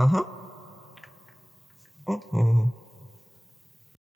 Ага. Ого.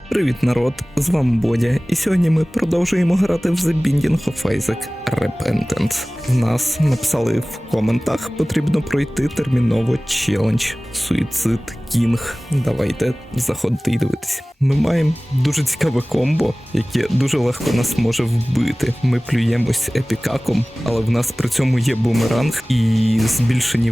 Привіт, народ! З вами Бодя, і сьогодні ми продовжуємо грати в The Binding of Isaac Repentance. Нас написали в коментах, потрібно пройти терміново челендж Суїцид Кінг. Давайте заходити і дивитися. Ми маємо дуже цікаве комбо, яке дуже легко нас може вбити. Ми плюємось епікаком, але в нас при цьому є бумеранг і збільшені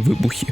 вибухи.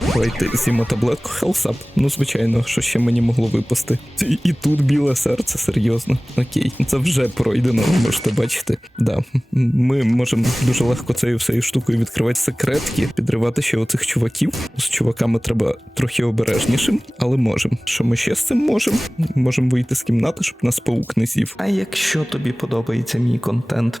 Давайте з'їмо таблетку Up. Ну, звичайно, що ще мені могло випасти. І, тут біле серце, серйозно. Окей, це вже пройдено, можете бачити. Да, ми можемо дуже легко цією всією штукою відкривати секретки, підривати ще оцих чуваків. З чуваками треба трохи обережнішим, але можемо. Що ми ще з цим можемо? Можемо вийти з кімнати, щоб нас паук не з'їв. А якщо тобі подобається мій контент,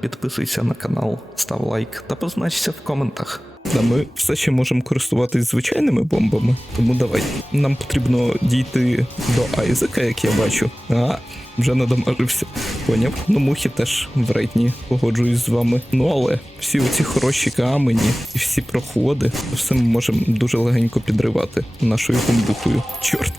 підписуйся на канал, став лайк та позначся в коментах. Та ми все ще можемо користуватись звичайними бомбами, тому давай. Нам потрібно дійти до Айзека, як я бачу. А, вже надамажився. Поняв? Ну, мухи теж вредні, погоджуюсь з вами. Ну але всі оці хороші камені і всі проходи, все ми можемо дуже легенько підривати нашою бомбухою. Чорт,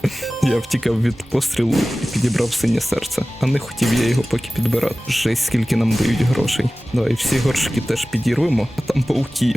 я втікав від пострілу і підібрав синє серце, а не хотів я його поки підбирати. Жесть, скільки нам дають грошей. Давай всі горшки теж підірвемо, а там пауки.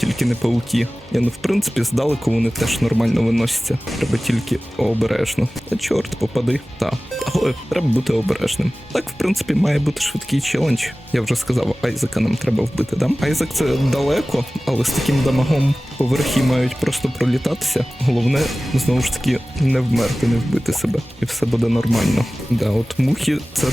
Тільки не пауки. Я ну в принципі здалеку вони теж нормально виносяться. Треба тільки обережно. Та чорт, попади. Та. Але треба бути обережним. Так, в принципі, має бути швидкий челендж. Я вже сказав, Айзека нам треба вбити, да? Айзек це далеко, але з таким дамагом поверхи мають просто пролітатися. Головне, знову ж таки, не вмерти, не вбити себе. І все буде нормально. Да, от мухи це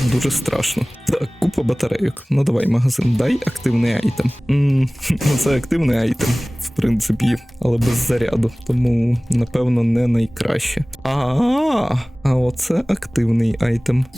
дуже страшно. Так, купа батарейок. Ну давай, магазин, дай активний айтем. м це активний айтем, в принципі, але без заряду. Тому, напевно, не найкраще. А, а оце активний айтем.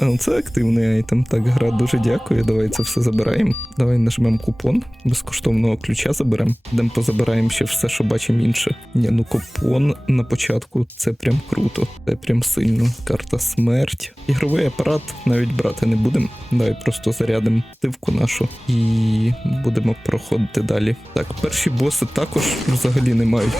А, Це активний айтем. Так, гра дуже дякую. Давай це все забираємо. Давай нажмемо купон. Безкоштовного ключа заберемо. Йдемо позабираємо ще все, що бачимо інше. Ні, ну купон на початку це прям круто. Це прям сильно. Карта смерть. Ігровий апарат навіть брати не будемо. Давай просто зарядимо тивку нашу і будемо проходити далі. Так, перші боси також взагалі не мають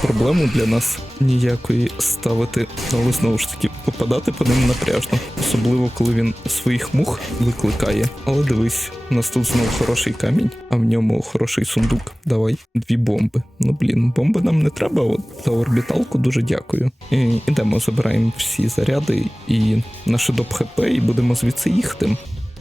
проблему для нас ніякої ставити, але знову ж таки попадати по ним напряжно, особливо коли він своїх мух викликає. Але дивись, у нас тут знову хороший камінь, а в ньому хороший сундук. Давай, дві бомби. Ну блін, бомби нам не треба. От за орбіталку дуже дякую. І ідемо, забираємо всі заряди і наше доп хп, і будемо звідси їхати.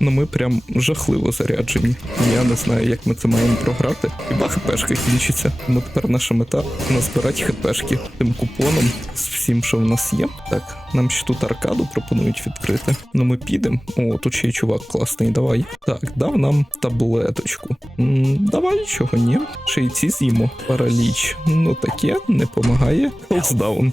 Ну ми прям жахливо заряджені. Я не знаю, як ми це маємо програти. Хіба хпшка кінчиться. Тому тепер наша мета назбирати хпшки тим купоном з всім, що в нас є. Так, нам ще тут аркаду пропонують відкрити. Ну ми підемо. О, тут ще й чувак класний, давай. Так, дав нам таблеточку. М, давай, чого ні. Ще й ці з'їмо. Параліч. Ну таке не помагає. Холсдаун.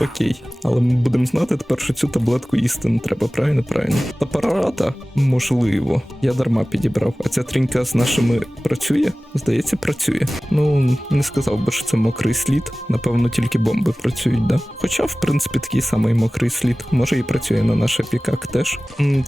Окей. Але ми будемо знати тепер, що цю таблетку їсти не треба, правильно, правильно. Та Апарата, можливо. Я дарма підібрав. А ця трінька з нашими працює? Здається, працює. Ну, не сказав би, що це мокрий слід. Напевно, тільки бомби працюють, да? Хоча, в принципі, такий самий мокрий слід. Може і працює на наш епікак теж.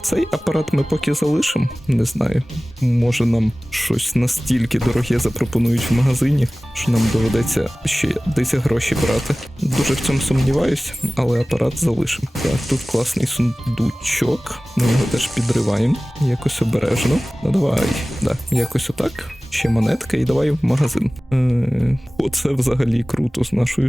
Цей апарат ми поки залишимо. Не знаю. Може нам щось настільки дороге запропонують в магазині, що нам доведеться ще десь гроші брати. Дуже в цьому сумніваюсь, але апарат залишимо. Так, тут класний сундучок. Ми його теж підриваємо. Якось обережно. Ну давай, да, якось отак. Ще монетка і давай в магазин. Е, оце взагалі круто з нашою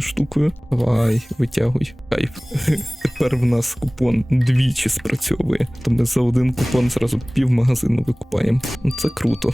штукою. Давай, витягуй. Кайф. Тепер в нас купон двічі спрацьовує. То ми за один купон зразу пів магазину викупаємо. Ну, Це круто.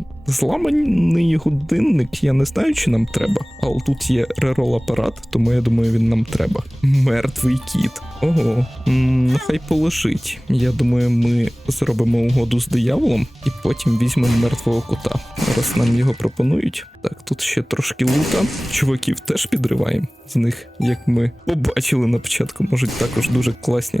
Зламаний годинник, я не знаю, чи нам треба. Але тут є рерол апарат, тому я думаю, він нам треба. Мертвий кіт. Ого, М, нехай полежить. Я думаю, ми зробимо угоду з дияволом і потім візьмемо мертвого кота. Раз нам його пропонують. Так, тут ще трошки лута. Чуваків теж підриваємо. з них, як ми побачили на початку, можуть також дуже класні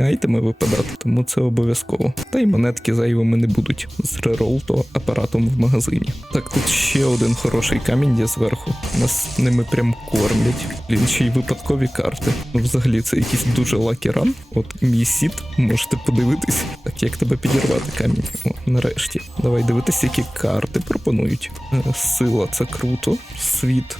айтеми випадати, тому це обов'язково. Та й монетки зайвими не будуть з реролто апаратом в магазині. Так, тут ще один хороший камінь є зверху. Нас ними прям кормлять. Блін, ще й випадкові карти. Ну, взагалі, це якийсь дуже лакі ран. От мій сіт, можете подивитись, так як тебе підірвати камінь. О, нарешті. Давай дивитися, які карти пропонують. Е, Сила, це круто. Світ,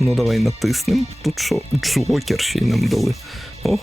ну давай натиснем. Тут що, Джокер ще й нам дали. Ого,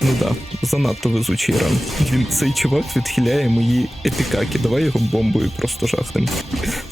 ну да, занадто везучий ран. Він цей чувак відхиляє мої епікаки. Давай його бомбою просто жахнем.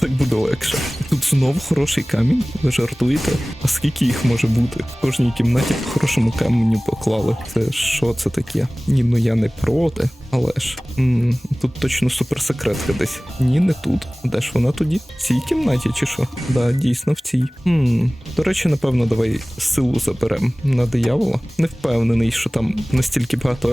Так буде легше. Тут знов хороший камінь. Ви жартуєте? А скільки їх може бути? В кожній кімнаті по хорошому каменю поклали. Це що це таке? Ні, ну я не проти, але ж. м, тут точно суперсекретка десь. Ні, не тут. Де ж вона тоді? В цій кімнаті чи що? Да, дійсно в цій. Хм. До речі, напевно, давай силу заберемо на диявола. Не впевнений, що там настільки багато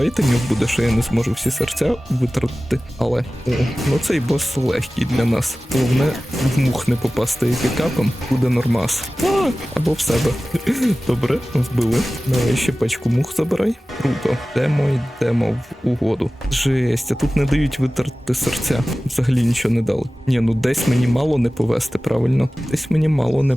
айтемів буде, що я не зможу всі серця витратити. Але о, ну цей бос легкий для нас. Головне в мух не попасти епікапом, буде нормас. А, або в себе. Добре, вбили. Давай ще пачку мух забирай. Круто. Йдемо, йдемо в угоду. Жесть, а тут не дають витерти серця. Взагалі нічого не дали. Ні, ну десь мені мало не повести, правильно. Десь мені мало не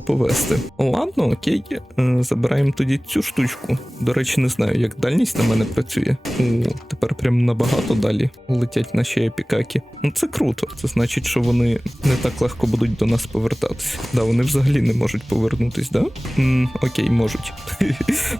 повести. Ладно, окей. Е, забираємо тоді цю штучку. До речі, не знаю, як дальність на мене працює. О, тепер прям набагато далі летять наші епікаки. Ну це круто. Це значить, що вони не так легко будуть до нас повертатися. Да, вони взагалі не можуть повернутись, да? м окей, можуть.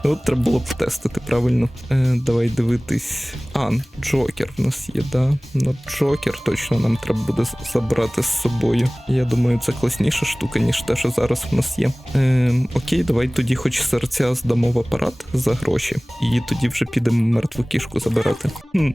Ну, От треба було б тестити, правильно. Е, давай дивитись. А, Джокер в нас є, да. Ну, Джокер точно нам треба буде забрати з собою. Я думаю, це класніша штука, ніж те, що зараз в нас є. Е, окей, давай тоді хоч серця здамо в апарат за гроші. І тоді вже підемо мертву кішку забирати.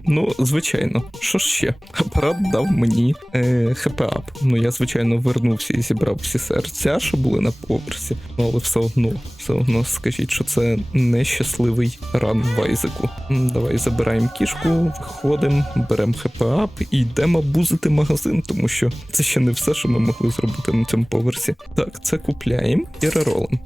Ну, звичайно, що ж ще? Апарат дав мені е, хп-ап. Ну, я, звичайно, вернувся і зібрав всі серця, що були на поверсі. Ну, але все одно, все одно скажіть, що це нещасливий ран в Айзеку. М, Давай забираємо кішку, виходимо, беремо хп-ап і йдемо бузити магазин, тому що це ще не все, що ми могли зробити на цьому поверсі. Так, це купляємо і реролом.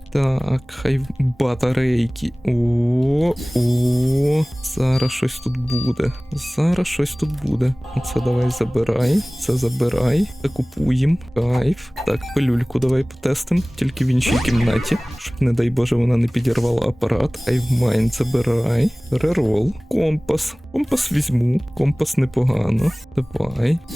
Так, хай батарейки. О, о, зараз щось тут буде. Зараз щось тут буде. Це давай забирай, це забирай, це купуємо. Кайф. Так, пилюльку давай потестим, тільки в іншій кімнаті, щоб, не дай Боже, вона не підірвала апарат. Айвмайн забирай. Рерол. Компас. Компас візьму. Компас непогано. Давай.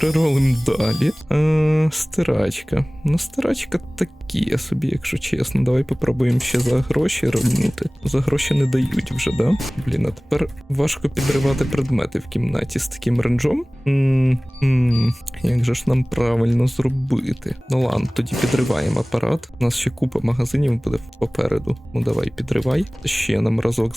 Реролим далі. А, стирачка. Ну, стирачка такі собі, якщо чесно. Давай попробуємо ще за гроші ревнути. За гроші не дають вже, да? Блін, а тепер важко підривати предмети в кімнаті з таким ренджом. М-м, як же ж нам правильно зробити? Ну ладно, тоді підриваємо апарат. У нас ще купа магазинів буде попереду. Ну давай, підривай. Ще нам разок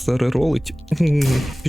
зареролить.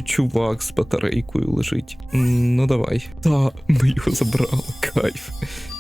Чувак з батарейкою лежить. Ну давай. Та, ми його забрали. Кайф.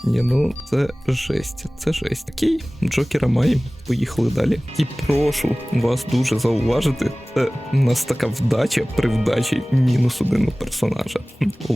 Ні, ну це жесть, це жесть. Окей, Джокера маємо. Поїхали далі. І прошу вас дуже зауважити, це у нас така вдача при вдачі мінус один у персонажа.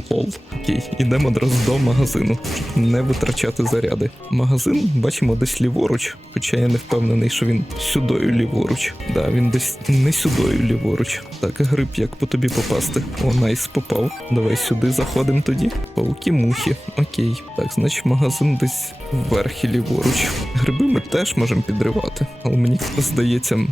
Лол. Окей, ідемо одразу до магазину, щоб не витрачати заряди. Магазин бачимо десь ліворуч, хоча я не впевнений, що він сюдою ліворуч. Да, він десь не сюдою ліворуч. Так, гриб, як по тобі попасти? О, найс попав. Давай сюди заходимо тоді. Пауки мухи. Окей. Так, значить, магазин десь вверх і ліворуч. Гриби ми теж можемо підривати, але мені здається,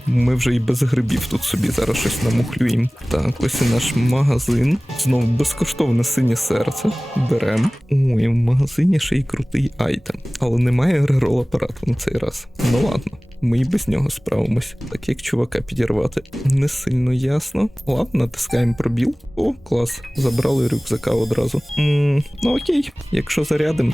ми вже і без грибів тут собі зараз щось намухлюємо. Так, ось і наш магазин. Знову безкоштовне синє серце. Беремо. Ой, в магазині ще й крутий айтем. Але немає рерол апарату на цей раз. Ну ладно. Ми і без нього справимось. Так як чувака підірвати не сильно ясно. Ладно, натискаємо пробіл. О, клас, забрали рюкзака одразу. м ну окей, якщо зарядимо,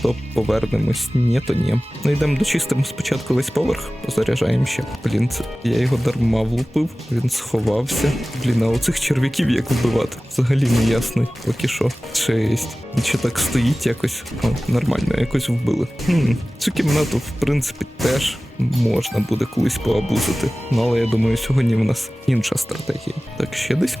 то повернемось. Ні, то ні. Ну йдемо дочистимо спочатку весь поверх, позаряджаємо ще. Блін, це я його дарма влупив, він сховався. Блін, а оцих черв'яків як вбивати? Взагалі не ясно. Поки що. Честь. Чи так стоїть якось? О, нормально, якось вбили. Хм, цю кімнату, в принципі, теж можна буде колись поабузити. Ну, але я думаю, сьогодні в нас інша стратегія. Так, ще десь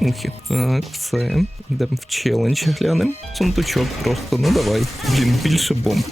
мухи. Так, все. Йдемо в челендж глянемо. Сундучок просто, ну давай. Блін, більше бомб.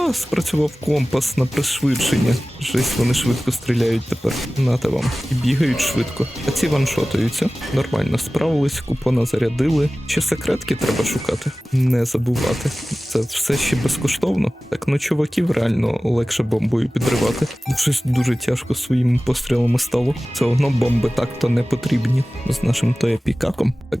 Спрацював компас на пришвидшення. Жесть, вони швидко стріляють тепер. Нате вам. І бігають швидко. А ці ваншотаються. Нормально справились, купона зарядили. Ще секретки треба шукати. Не забувати. Це все ще безкоштовно. Так, ну чуваків реально легше бомбою підривати. Щось дуже тяжко своїми пострілами стало. Це одно бомби так-то не потрібні з нашим тоя пікаком. Так,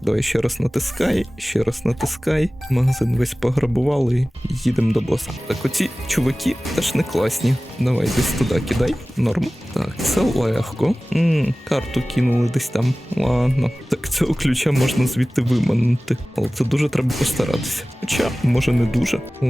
давай ще раз натискай, ще раз натискай. Магазин весь пограбували і їдемо до боса. Так, оці чуваки теж не класні. Давай десь туди кидай. Норм. Так, це легко. м карту кинули десь там. Ладно. Так, цього ключа можна звідти виманити. Але це дуже треба постаратися. Хоча, може, не дуже. О,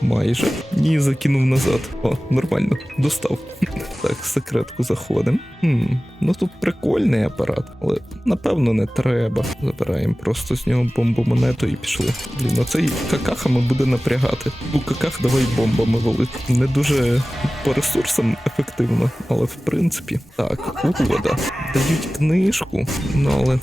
майже. Ні, закинув назад. О, нормально. Достав. Так, секретку заходимо. Хм, ну тут прикольний апарат, але напевно не треба. Забираємо просто з нього бомбу монету і пішли. Блін, ну цей какахами буде напрягати. У каках давай бомбами валити. Не дуже по ресурсам ефективно, але в принципі. Так, угода. Дають книжку, ну але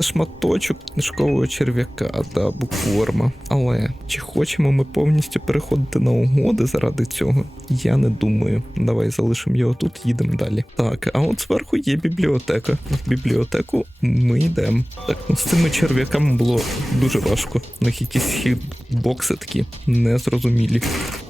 шматочок книжкового черв'яка, да, букворма. Але чи хочемо ми повністю переходити на угоди заради цього? Я не думаю. Давай залишимо його тут, їдемо далі. Так, а от зверху є бібліотека. В бібліотеку ми йдемо. Так, ну з цими черв'яками було дуже важко. У них якісь хітбокси такі незрозумілі.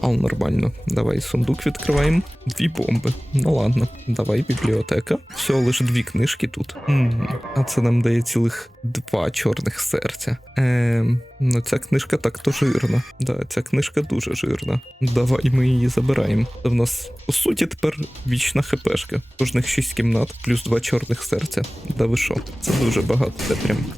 Але нормально. Давай сундук відкриваємо. Дві бомби. Ну ладно, давай бібліотека. Всього лише дві книжки тут. м А це нам дає цілих два чорних серця. Ем, ну ця книжка так то жирна. Да, ця книжка дуже жирна. Давай ми її забираємо. Це в нас по суті тепер вічна хпшка. Кожних шість кімнат, плюс два чорних серця. Да ви що? Це дуже багато. Це прям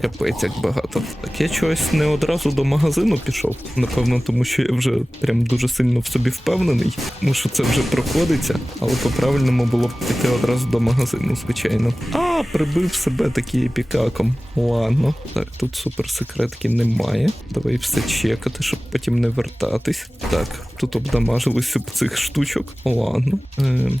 капець як багато. Так я чогось не одразу до магазину пішов. Напевно, тому що я вже прям дуже сильно в собі впевнений. Тому що це вже проходиться, але по-правильному було б піти одразу до магазину, звичайно. А, прибив себе такі пікаком. Ладно, так, тут суперсекретки немає. Давай все чекати, щоб потім не вертатись. Так, тут обдамажились об цих штучок. Ладно. Ем,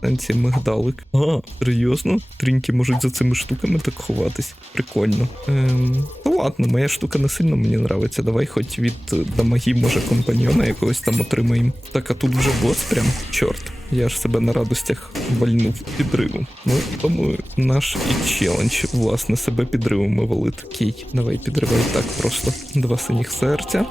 танці мигдалик. А, серйозно? Тріньки можуть за цими штуками так ховатись. Прикольно. Ем, ну ладно, моя штука не сильно мені нравиться. Давай хоч від е, дамагі, може, компаньйона якогось там отримаємо. Так, а тут вже бос прям. Чорт. Я ж себе на радостях вальнув підривом. Ну, тому наш і челендж, власне, себе підривами валити. Окей, давай підривай так просто. Два синіх серця,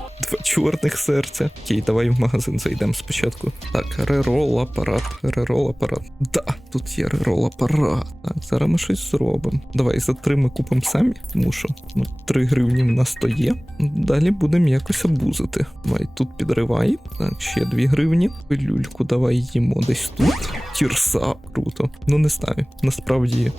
два чорних серця. Окей, давай в магазин зайдемо спочатку. Так, рерол апарат, рерол апарат. Да, тут є рерол апарат. Так, зараз ми щось зробимо. Давай за три ми купимо самі, тому що ну, 3 гривні в нас то є. Далі будемо якось обузити. Давай тут підривай. Так, ще 2 гривні. Пилюльку давай їмо десь тут. Тірса, круто. Ну не знаю. Насправді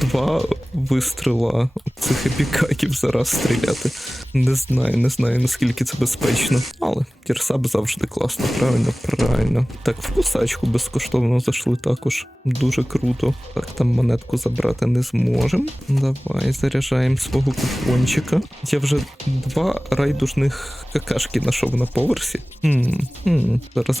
два вистріла цих епікаків зараз стріляти. Не знаю, не знаю наскільки це безпечно. Але тірса б завжди класно, правильно, правильно. Так, в кусачку безкоштовно зайшли також. Дуже круто. Так, там монетку забрати не зможемо. Давай заряджаємо свого купончика. Я вже два райдужних какашки знайшов на поверсі. Хм, хм. Зараз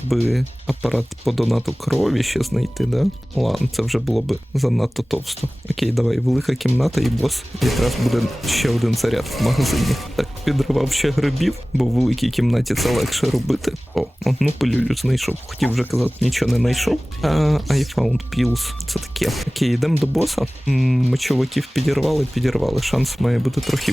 би апарат по донату крові ще знайти, да? Ладно, це вже було би занадто товсто. Окей, давай, велика кімната і бос. Якраз буде ще один заряд в магазині. Так, підривав ще грибів, бо в великій кімнаті це легше робити. О, одну пилюлю знайшов. Хотів вже казати, нічого не знайшов. А I found pills. Це таке. Окей, йдемо до боса. Ми чуваків підірвали, підірвали. Шанс має бути трохи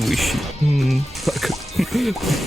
вищий. М, Так.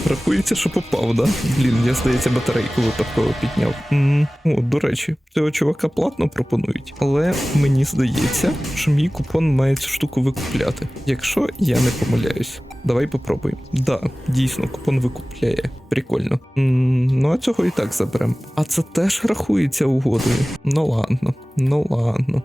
Рахується, що попав, да? Блін, я здається, батарейку випадково підняв. М, О, до речі, цього чувака платно пропонують, але мені здається, що мій купон має цю штуку викупляти. Якщо я не помиляюсь. Давай попробуємо. Да, дійсно, купон викупляє. Прикольно. М, ну а цього і так заберемо. А це теж рахується угодою. Ну ладно, ну ладно.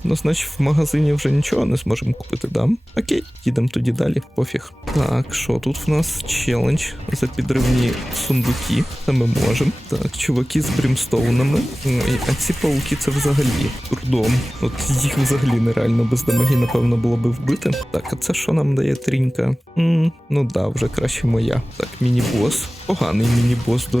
Ну, значить, в магазині вже нічого не зможемо купити, да? Окей, їдемо тоді далі, пофіг. Так, що тут в нас челендж за підривні сундуки. Це ми можемо. Так, чуваки з брімстоунами. Ой, а ці пауки це взагалі трудом. От їх взагалі нереально без дамаги, напевно, було би вбити. Так, а це що нам дає трінька? м ну да, вже краще моя. Так, міні-бос. Поганий міні-бос, до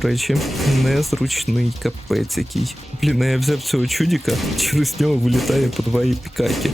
речі. Незручний капець який. Блін, я взяв цього чудіка, через нього вилітає по два епікаки.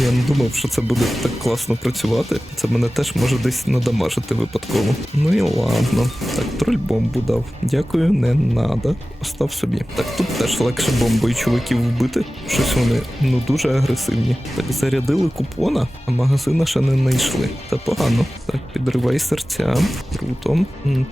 Я не думав, що це буде так класно працювати. Це мене теж може десь надамажити випадково. Ну і ладно. Так, троль бомбу дав. Дякую, не надо. Остав собі. Так, тут теж легше бомбою чуваків вбити. Щось вони ну дуже агресивні. Так, зарядили купона, а магазина ще не знайшли. Це погано. Так, підривай серця. Круто.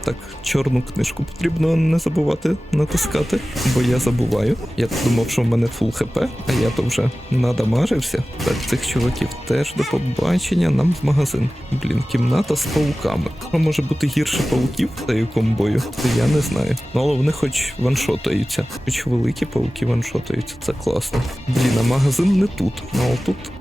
Так, чорну книжку потрібно не забувати натискати, бо я забуваю. Я думав, що в мене фул хп, а я то вже надамажився. Так, цих чуваків теж до побачення. Нам в магазин. Блін, кімната з пауками. Що може бути гірше пауків та комбою? Це я не знаю. Ну але вони хоч ваншотаються. Хоч великі пауки ваншотаються, це класно. Блін, а магазин не тут. Ну але тут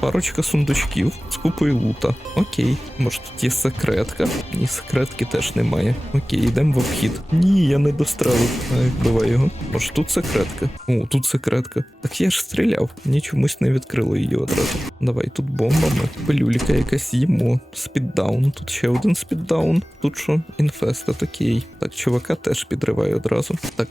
парочка сундучків з купою лута. Окей, може тут є секретка? Ні, секретки теж немає. Окей, йдемо в обхід. Ні, я не дострелив. А буває його? Може тут секретка? О, тут секретка. Так я ж стріляв, мені чомусь не відкрило її одразу. Давай тут бомбами. Пилюліка якась їмо. Спіддаун. Тут ще один спіддаун. Тут що? Інфеста окей. Так, чувака теж підриває одразу. Так,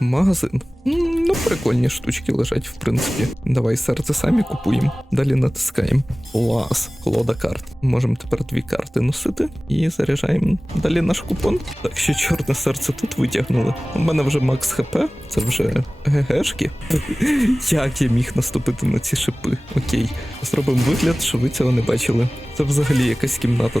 в магазин. Ну, прикольні штучки лежать, в принципі. Давай серце самі купуємо. Далі натискаємо. Клас, колода карт. Можемо тепер дві карти носити і заряджаємо далі наш купон. Так, ще чорне серце тут витягнули. У мене вже макс хп, це вже ГГшки. Як я міг наступити на ці шипи? Окей. Зробимо вигляд, що ви цього не бачили. Це взагалі якась кімната.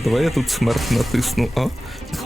Давай я тут смерть натисну, а?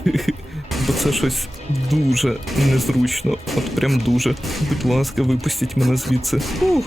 Бо це щось дуже незручно. От прям дуже. Будь ласка, випустіть мене звідси. Ух.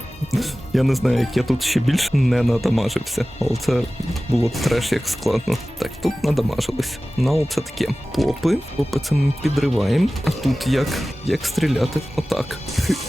Я не знаю, як я тут ще більше не надамажився. Але це було треш як складно. Так, тут надамажились. Але це таке. Попи. Попи це ми підриваємо. А тут як? Як стріляти? Отак.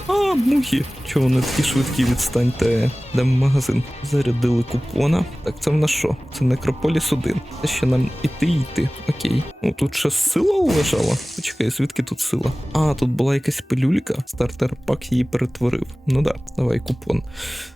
А, мухи. Чого вони такі швидкі відстаньте? В магазин. Зарядили купона. Так, це в нас що? Це Некрополіс 1. Це ще нам іти йти. Окей. Ну тут ще сила лежала. Почекай, звідки тут сила? А, тут була якась пилюлька. Стартер пак її перетворив. Ну да, давай купон.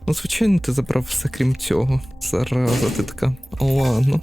Ну, звичайно, ти забрав все крім цього. Зараза, ти така. Ладно.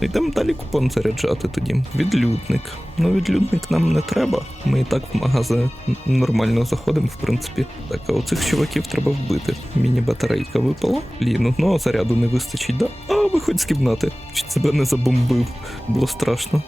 Йдемо далі купон заряджати тоді. Відлюдник. Ну, відлюдник нам не треба. Ми і так в магазин нормально заходимо, в принципі. Так, а оцих чуваків треба вбити. Міні-батарейка випала. Блін, ну а заряду не вистачить, да? Виходь з кімнати. Чи тебе не забомбив? Було страшно.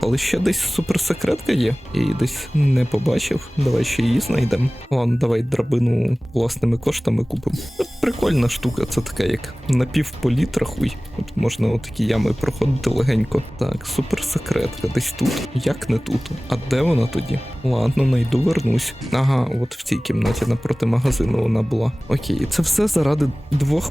Але ще десь суперсекретка є. Я її десь не побачив. Давай ще її знайдемо. Ладно, давай драбину власними коштами купимо. Прикольна штука, це така як напівполіт, рахуй. От можна отакі ями проходити легенько. Так, суперсекретка десь тут. Як не тут? А де вона тоді? Ладно, найду, вернусь. Ага, от в цій кімнаті напроти магазину вона була. Окей, це все заради двох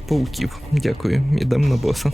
пауків. Дякую, ідемо на боса.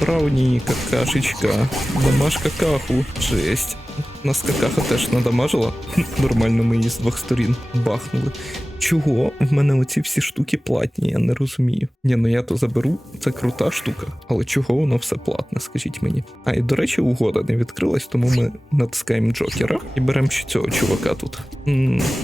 Брауні, какашечка, Дамаж какаху. Жесть. Нас какаха теж надамажила. Нормально ми її з двох сторін бахнули. Чого в мене оці всі штуки платні, я не розумію. Ні, ну я то заберу, це крута штука, але чого воно все платне, скажіть мені. А і до речі, угода не відкрилась, тому ми натискаємо Джокера і беремо ще цього чувака тут.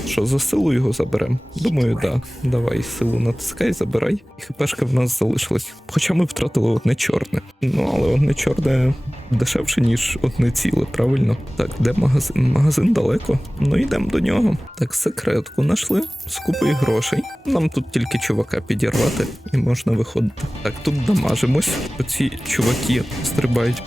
що, за силу його заберемо? Думаю, да. Давай силу натискай, забирай. І хпшка в нас залишилась. Хоча ми втратили одне чорне. Ну, але одне чорне дешевше, ніж одне ціле, правильно? Так, де магазин? Магазин далеко. Ну йдемо до нього. Так, секретку знайшли купою грошей. Нам тут тільки чувака підірвати і можна виходити. Так, тут дамажимось. Оці чуваки стрибають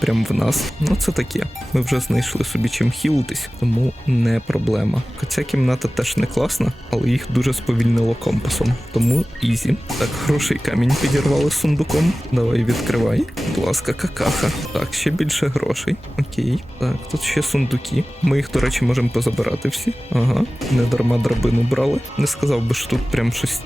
прямо в нас. Ну це таке. Ми вже знайшли собі чим хілитись, тому не проблема. Ця кімната теж не класна, але їх дуже сповільнило компасом. Тому ізі. Так, грошей камінь підірвали сундуком. Давай відкривай. Будь ласка, какаха. Так, ще більше грошей. Окей. Так, тут ще сундуки. Ми їх, до речі, можемо позабирати всі. Ага. Не дарма драбину брали. Не сказав би, що тут прям щось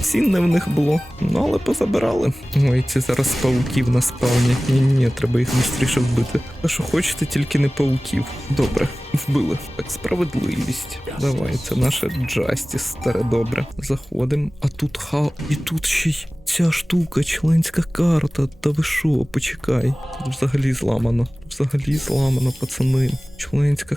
цінне в них було. Ну, але позабирали. Ой, ці зараз пауків наспавнять. Ні, ні, треба їх швидше вбити. А що хочете, тільки не пауків. Добре, вбили. Так, справедливість. Давай, це наша Джастіс, старе добре. Заходимо. А тут ха. І тут ще й ця штука, членська карта. Та ви що, почекай. Тут взагалі зламано. Взагалі зламано, пацани. Членська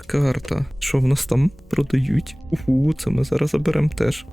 карта. Що в нас там продають? Уху, це ми зараз заберемо теж.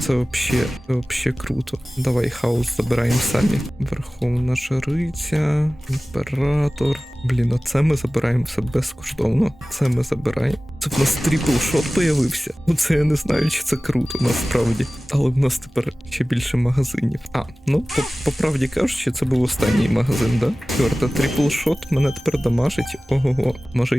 це вообще, це вообще круто. Давай хаос забираємо самі. Верховна жриця, імператор. Блін, а це ми забираємо все безкоштовно. Це ми забираємо. Це в нас трипл шот появився. Ну це я не знаю, чи це круто насправді. Але в нас тепер ще більше магазинів. А, ну по, по правді кажучи, це був останній магазин, да? Чорта, трипл шот мене тепер дамажить. Ого, може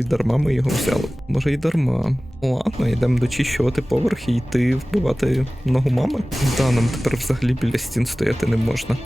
й дарма ми його взяли. Може й дарма. Ладно, йдемо дочищувати поверх і йти вбивати ногу мами. Да, нам тепер взагалі біля стін стояти не можна.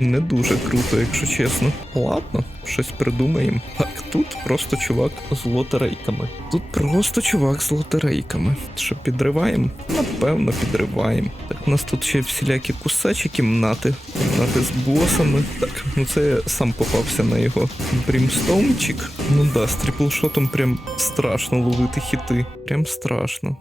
Не дуже круто, якщо чесно. Ладно, щось придумаємо. Так, тут просто чувак з лотерейками. Тут просто чувак з лотерейками. Що підриваємо? Напевно, підриваємо. Так, у нас тут ще всілякі кусачі кімнати, кімнати з босами. Так, ну це я сам попався на його брімстоунчик. Ну да, з тріплшотом прям страшно ловити хіти. Прям страшно.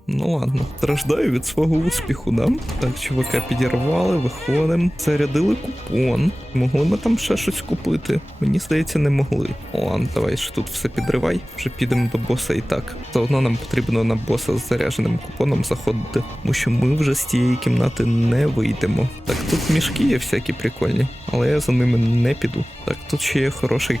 Ну ладно. Страждаю від свого успіху, да? Так, чувака підірвали, виходимо. Зарядили купон. Могли ми там ще щось купити? Мені здається, не могли. Ладно, давай ж тут все підривай. Вже підемо до боса і так. Заодно нам потрібно на боса з зарядженим купоном заходити, тому що ми вже з тієї кімнати не вийдемо. Так, тут мішки є всякі прикольні, але я за ними не піду. Так, тут ще є хороший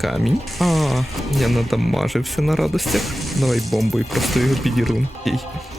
камінь. А, я надамажився на радостях. Давай бомбою, просто його підірвемо.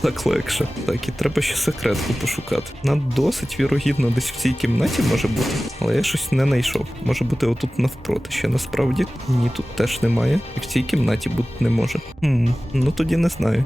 Так легше. Так, і треба ще секретку пошукати. Вона досить вірогідно десь в цій кімнаті може бути, але я щось не знайшов. Може бути отут навпроти ще насправді. Ні, тут теж немає. І в цій кімнаті бути не може. Хм, ну тоді не знаю.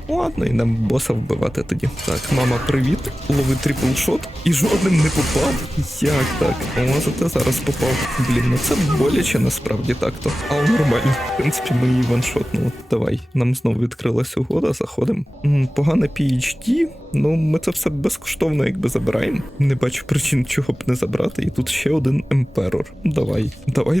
Ладно, йдемо боса вбивати тоді. Так, мама, привіт. Лови трипл шот і жодним не попав. Як так? О, зате зараз попав. Блін, ну це боляче насправді так-то. Але нормально. В принципі, ми її ваншотнули. Давай, нам знову відкрилась угода, заходимо. М, Погане PhD. Ну, ми це все безкоштовно якби забираємо. Не бачу причин, чого б не забрати. І тут ще один емперор. Давай, давай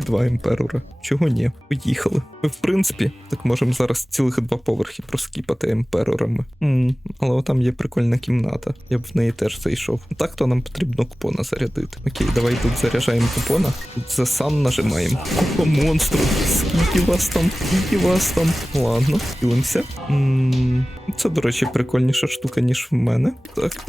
два емперора. Чого ні? Поїхали. Ми, в принципі, так можемо зараз цілих два поверхи проскіпати емперорами. Mm. але там є прикольна кімната. Я б в неї теж зайшов. Так то нам потрібно купона зарядити. Окей, давай тут заряджаємо купона. Тут за сам нажимаємо. Купа монстру. Скільки вас там? Скільки вас там? Ладно, ділимося. М, Це, до речі, прикольніша штука, ніж в мене. Так,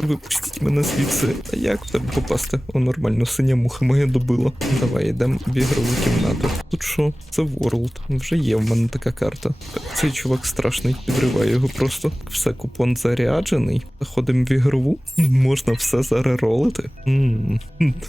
випустіть мене звідси. А як в тебе попасти? О, нормально, синя муха моя добила. Давай йдемо в ігрову кімнату. Тут що? Це World. Вже є в мене така карта. Цей чувак страшний, підриваю його просто. Все, купон заряджений. Заходимо в ігрову. Можна все зареролити.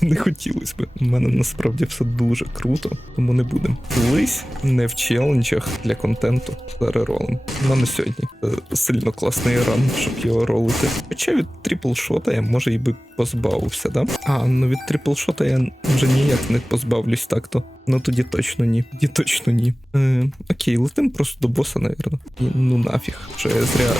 Не хотілося би. У мене насправді все дуже круто, тому не будемо. Колись не в челенджах для контенту зареролим. Не сьогодні. Це сильно класний ран, щоб його ролити. Хоча від трипл-шота я може і би позбавився, да? А, ну від трипл-шота я вже ніяк не позбавлюсь так-то. Ну тоді точно ні. Тоді точно ні. Е, окей, летим просто до боса, навірно. Ну нафіг. Що я зря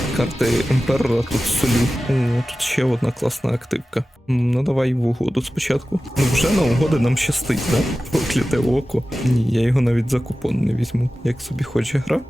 карти Емперора тут солю. О, тут ще одна класна активка. Ну давай в угоду спочатку. Ну вже на угоди нам щастить, да? Прокляте око. Ні, я його навіть за купон не візьму. Як собі хоче гра.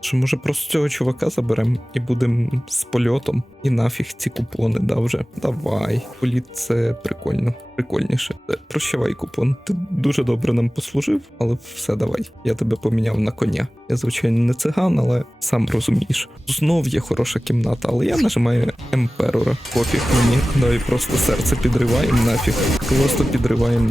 Чи може просто цього чувака заберемо і будемо з польотом. І нафіг ці купони, да вже. Давай. Політ це прикольно. Прикольніше. Е, Прощавай купон. Ти дуже добре нам послужив, але все давай. Я тебе поміняв на коня. Я, звичайно, не циган, але сам розумієш. Знов є хороша кімната, але я нажимаю Емперора. Пофіг мені. Давай просто серце підриваємо нафіг. Просто підриваємо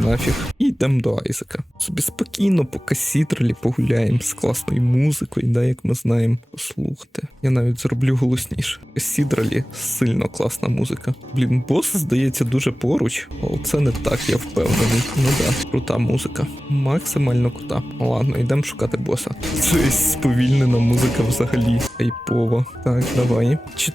нафіг. І йдемо до Айзека. Собі спокійно по касітралі погуляємо з класною музикою, да, як ми знаємо. Послухайте. Я навіть зроблю голосніше. Касідралі сильно класна музика. Блін, бос здається дуже поруч, але це не так, я впевнений. Ну да, крута музика. Максимально крута. Ладно, йдемо шукати боса. Це сповільнена музика взагалі. Айпова. Так, давай. Чи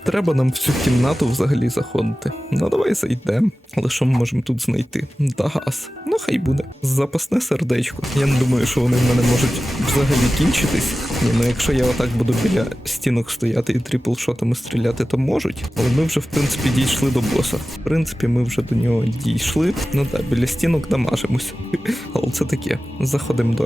треба нам в цю кімнату взагалі заходити? Ну давай зайдемо. Але що ми можемо тут знайти? Дагас. Ну хай буде. Запасне сердечко. Я не думаю, що вони в мене можуть взагалі кінчитись. Ні, ну якщо я отак буду біля стінок стояти і трипл шотами стріляти, то можуть. Але ми вже в принципі дійшли до боса. В принципі, ми вже до нього дійшли. Ну так, біля стінок дамажимось. Але це таке. Заходимо до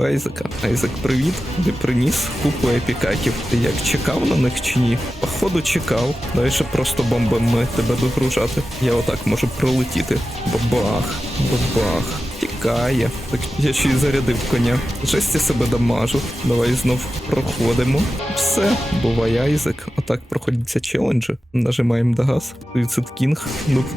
Айзека. Айзек, привіт. Ти приніс купу епікаків. Ти як чекав на них чи ні? Походу чекав. Ще просто бомбами тебе догружати. Я отак можу пролетіти. Бабах, бабах. Тікає. Так я ще й зарядив коня. Жесть я себе дамажу. Давай знов проходимо. Все, бувай Айзек. Отак проходяться челенджі. Нажимаємо до газ. Суїцид Кінг. Ну, в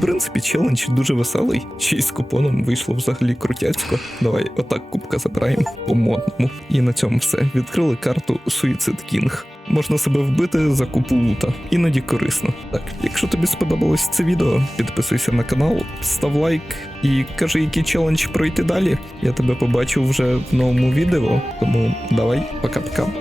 принципі, челендж дуже веселий. Ще й з купоном вийшло взагалі крутяцько. Давай, отак кубка забираємо по модному. І на цьому все. Відкрили карту Суїцид Кінг. Можна себе вбити за купу лута. Іноді корисно. Так, якщо тобі сподобалось це відео, підписуйся на канал, став лайк і кажи, який челендж пройти далі. Я тебе побачу вже в новому відео. Тому давай, пока-пока.